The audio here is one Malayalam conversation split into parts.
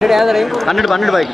Hundred hundred bike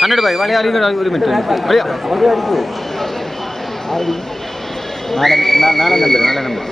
hundred bike വണ്ടി അറിയുന്ന ഒരു മിനിറ്റ് അറിയാം നാലാം നമ്പർ നാലാം നമ്പർ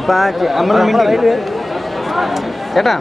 ഇപ്പം മിനിറ്റ് ചേട്ടാ.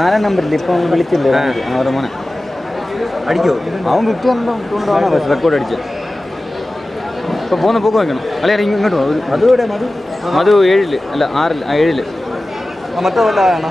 നാലാം നമ്പറിൽ ഇപ്പം വിളിച്ചില്ലേ? അവരുടെ മോനെ. അടിക്കോ? അവൻ കിട്ടുന്നുണ്ടോ കിട്ടുന്നുണ്ടോ ബസ് റെക്കോർഡ് അടിച്ചത് ഇപ്പൊ പോകുന്ന പോക്ക് വയ്ക്കണം. അല്ലെ ഇങ്ങോട്ട് അതുകൂടെ മധു മധു? ഏഴിൽ. അല്ല ആറിൽ. ഏഴിൽ. മറ്റേ വല്ല ആണോ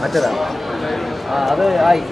മറ്റേതാ? ആ അത് ആയി.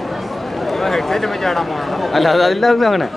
അല്ല അത് എല്ലാവർക്കും അങ്ങനെ.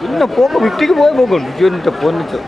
പിന്നെ പോക്ക് വിട്ടിക്ക് പോയ പോക്കുണ്ട്. ചുരുണ്ട പൊന്നിച്ചു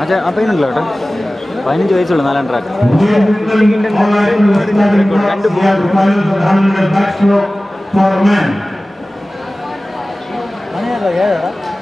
അച്ഛാ അപ്പം പയ്യനുണ്ടല്ലോ കേട്ടോ. പതിനഞ്ച് വയസ്സുള്ളൂ നാലാം ട്രാക്ക് രണ്ട്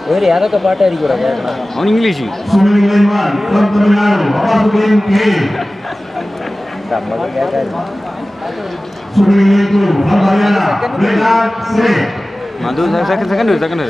വേറെ ഏതൊക്കെ പാട്ടായിരിക്കും അവൻ English. Madhu second second second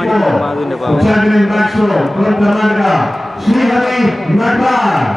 വരും മധുവിന്റെ പാവം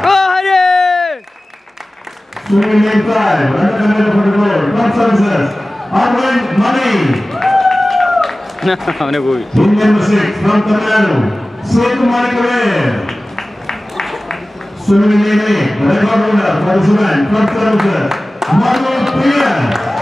ഓ, ഹരേ! അവനെ പോയി Swimming record holder for the student, club services, Madhu Priya. And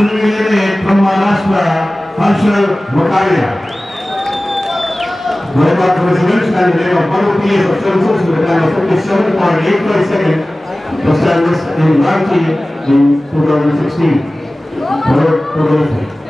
Sunil from Maharashtra, Harshal Mokaria. Goenback residents and they are one PS of services with a time of 57.85 seconds to service in Ranchi in 2016. Road 2003.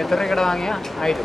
ಎತ್ತರ ಕಡೆ ವಾಂಗಿಯ ಆಯ್ತು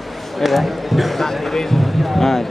ಹಾಂ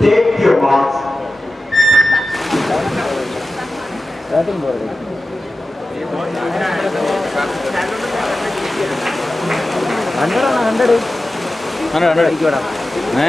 Take your marks. ഹൺഡ്രഡാണ് ഹൺഡ്രഡ് ഹൺഡ്രഡ് ഹൺഡ്രഡ് ഏ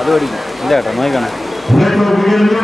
അത് പഠിക്കും ഇല്ല കേട്ടോ നോക്കണം Let us begin the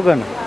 record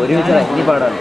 ഒരുമിച്ച് ഇനി പാടാണ്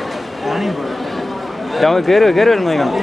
കയറി കയറി വരും നോക്കണം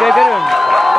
കയറി വരും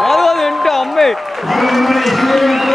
അത് വന്നു എൻ്റെ അമ്മേ Everybody showing the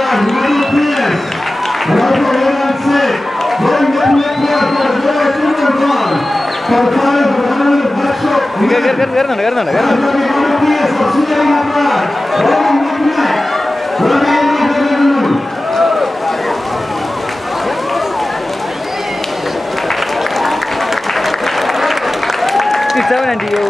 67 and you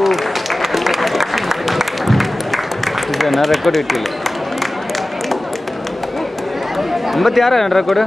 ಇದು ನನ್ನ ರೆಕಾರ್ಡ್ ಇಟ್ಟಿಲ್ಲ ಎಂಬತ್ತಾರು ನನ್ನ ರೆಕಾರ್ಡು